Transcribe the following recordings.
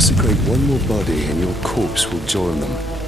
Desecrate one more body and your corpse will join them.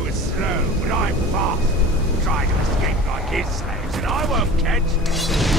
Was slow, but I'm fast. Try to escape like his slaves, and I won't catch.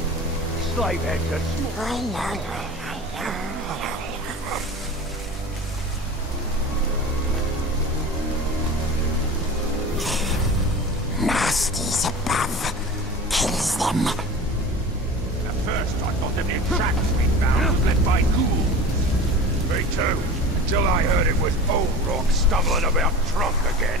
Too, until I heard it was old rock stumbling about drunk again.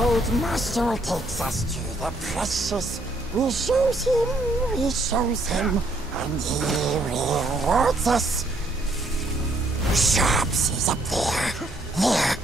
Old Master takes us to the precious. We shows him, we shows him, and he rewards us. Sharps is up there. There.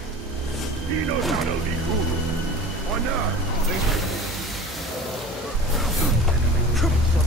He knows how to be cool. Or not.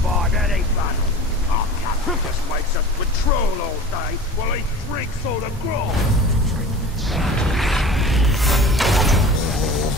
Survive any battle. Our captain just makes us patrol all day while he drinks all the grog.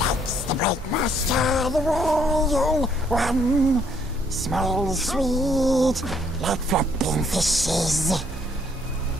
Likes the Bright Master, the Royal One. Smells sweet, like flopping fishes.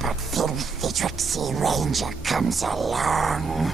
But filthy tricksy Ranger comes along.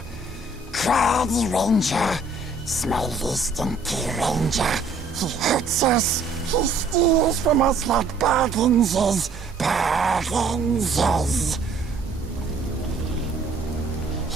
Craggy Ranger, smelly stinky Ranger. He hurts us, he steals from us like Bagginses.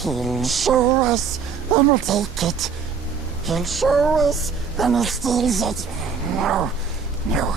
He'll show us, then we'll take it. He'll show us, then he steals it. No, no.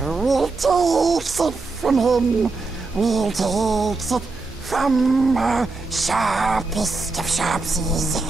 We'll take it from him. We'll take it from our sharpest of sharpsies.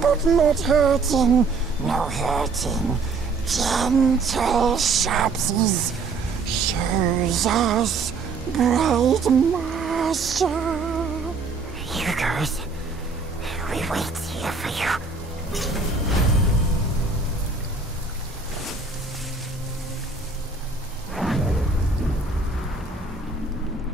but not hurting, no hurting. Gentle sharpsies shows us bright master. You guys, we wait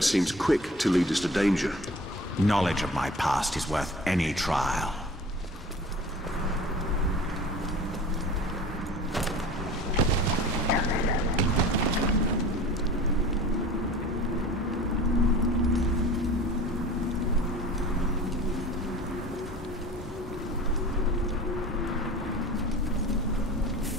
seems quick to lead us to danger. Knowledge of my past is worth any trial.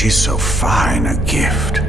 It is so fine a gift.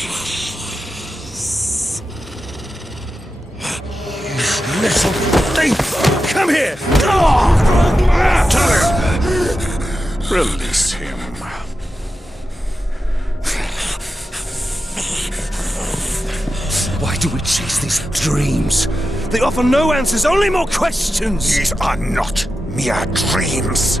Answers, only more questions! These are not mere dreams.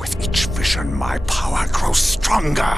With each vision, my power grows stronger.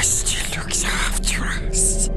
Still looks after us.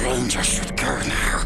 Ranger should go now.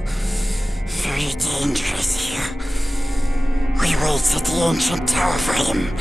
Very dangerous here. We wait at the ancient tower for him.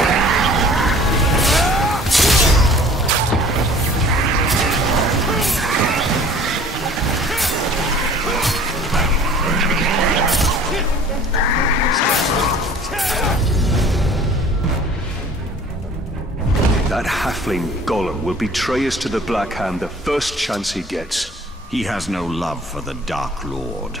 To the Black Hand the first chance he gets. He has no love for the Dark Lord.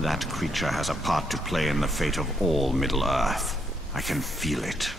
That creature has a part to play in the fate of all Middle-earth. I can feel it.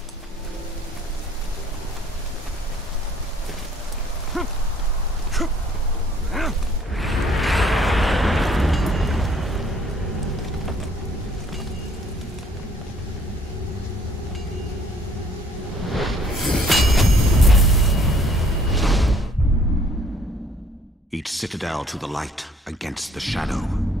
Citadel to the light against the shadow.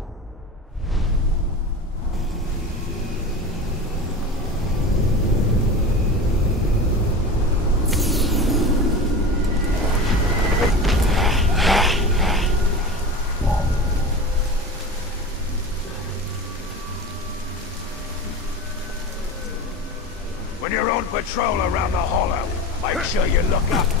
Patrol around the hollow, make sure you look up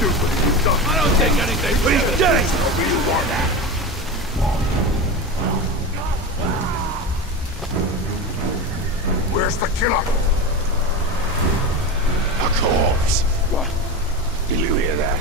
I don't take anything. He's dead. You want that? Where's the killer? A corpse. What? Did you hear that?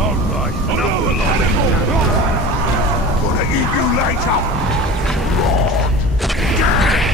All right. Another lot. Gonna eat you later! No,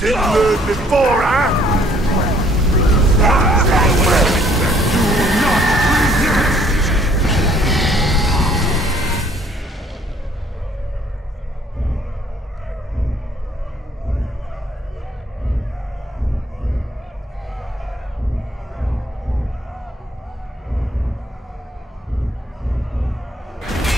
Didn't learn before, huh?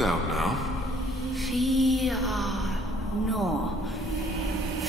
Out now. Fear no.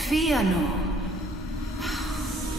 Fear no.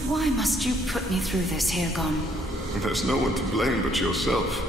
Why must you put me through this, Hirgon? There's no one to blame but yourself.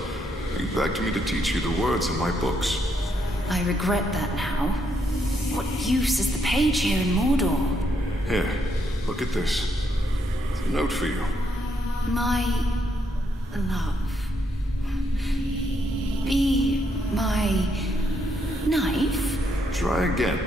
You begged me to teach you the words in my books. I regret that now. What use is the page here in Mordor? Here, look at this. It's a note for you. My love. My knife? Try again.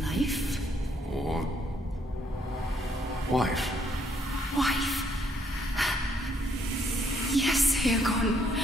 Knife? Or... wife. Wife? Yes, Hirgon.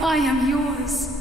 I am yours.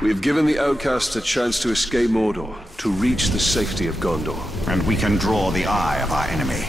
We have given the outcasts a chance to escape Mordor, to reach the safety of Gondor. And we can draw the eye of our enemy.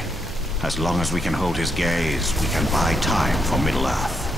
As long as we can hold his gaze, we can buy time for Middle-earth.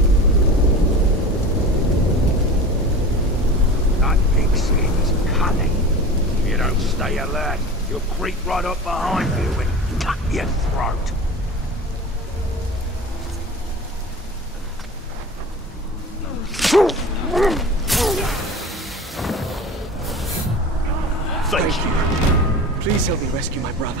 Thank you. Please help me rescue my brother.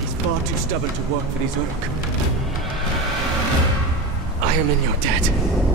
He's far too stubborn to work for these Uruk. I am in your debt.